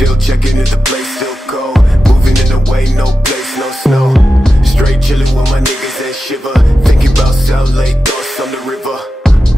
Still checking if the place still cold. Moving in the way, no place, no snow. Straight chillin' with my niggas that shiver. Thinking about South Lake, thoughts on the river.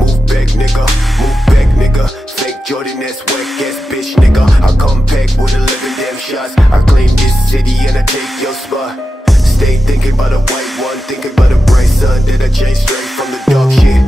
Move back, nigga. Move back, nigga. Fake Jordan, that's whack ass bitch, nigga. I come back with 11 damn shots. I claim this city and I take your spot. Stay thinking about a white one, thinking about a bright sun. Did I change straight from the dark shit?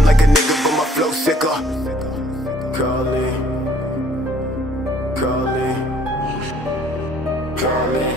Me I'm like a nigga, but my flow sicker. Calling, calling, calling.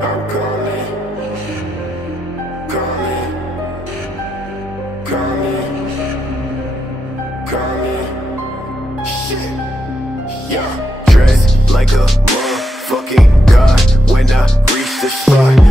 I'm calling, calling, calling, calling. Shit, yeah. Dressed like a motherfucking god when I reach the spot.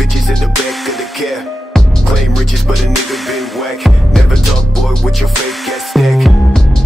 Bitches in the back of the cab. Claim riches, but a nigga been whack. Never talk, boy, with your fake ass stack.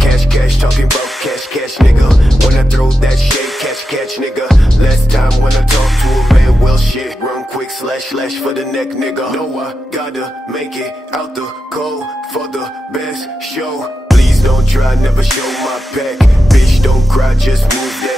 Cash, cash, talking about cash, cash, nigga. When I throw that shade, catch, catch, nigga. Last time when I talk to a man, well, shit. Run quick, slash, slash for the neck, nigga. Know I gotta make it out the cold for the best show. Please don't try, never show my back. Bitch, don't cry, just move that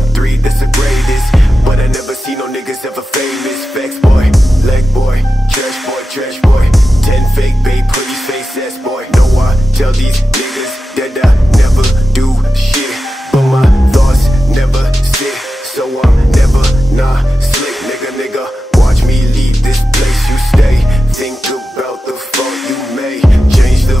three, that's the greatest. But I never see no niggas ever famous. Vex boy, leg boy, trash boy, trash boy. Ten fake babe, pretty face ass boy. No, I tell these niggas that I never do shit. But my thoughts never sit So I'm never not nah, slick. Nigga, nigga, watch me leave this place. You stay, think about the fuck you made. Change the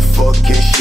fucking shit